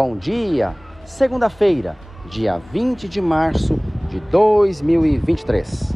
Bom dia! Segunda-feira, dia 20 de março de 2023.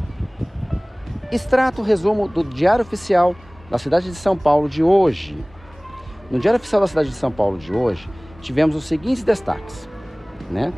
Extrato resumo do Diário Oficial da cidade de São Paulo de hoje. No Diário Oficial da cidade de São Paulo de hoje, tivemos os seguintes destaques, né?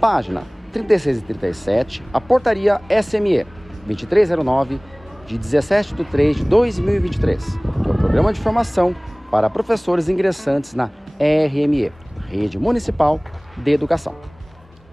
Página 36 e 37, a portaria SME 2309 de 17 de 3 de 2023, que é o Programa de Formação para Professores Ingressantes na RME, Rede Municipal de Educação.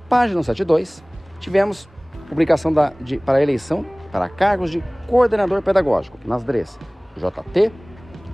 Página 72, tivemos publicação da, de, para eleição para cargos de coordenador pedagógico nas DREs JT,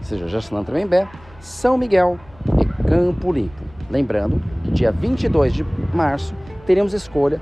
seja Jacinã Tremembé, São Miguel e Campo Limpo. Lembrando que dia 22 de março teremos escolha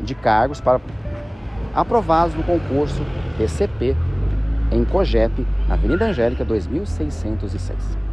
de cargos para aprovados no concurso PCP em COGEP, Avenida Angélica 2606.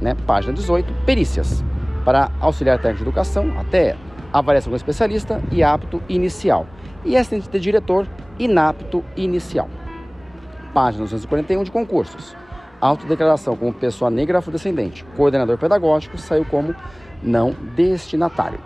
Né? Página 18, perícias para auxiliar técnico de educação até avaliação com especialista e apto inicial. E assistente de diretor inapto inicial. Página 241 de concursos. Autodeclaração como pessoa negra afrodescendente. Coordenador pedagógico saiu como não destinatário.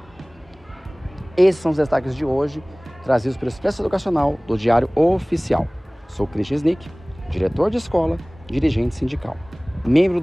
Esses são os destaques de hoje, trazidos pelo Expresso Educacional do Diário Oficial. Sou Christian Snick, diretor de escola, dirigente sindical. Membro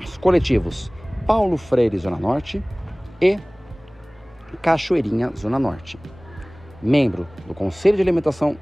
dos coletivos Paulo Freire, Zona Norte, e Cachoeirinha, Zona Norte. Membro do Conselho de Alimentação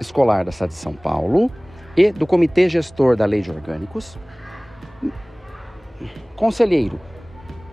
Escolar da cidade de São Paulo e do Comitê Gestor da Lei de Orgânicos. Conselheiro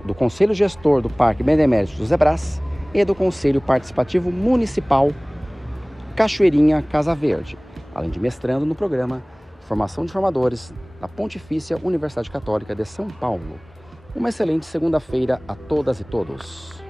do Conselho Gestor do Parque Benemérito José Brás e do Conselho Participativo Municipal Cachoeirinha Casa Verde, além de mestrando no programa Formação de Formadores da Pontifícia Universidade Católica de São Paulo. Uma excelente segunda-feira a todas e todos.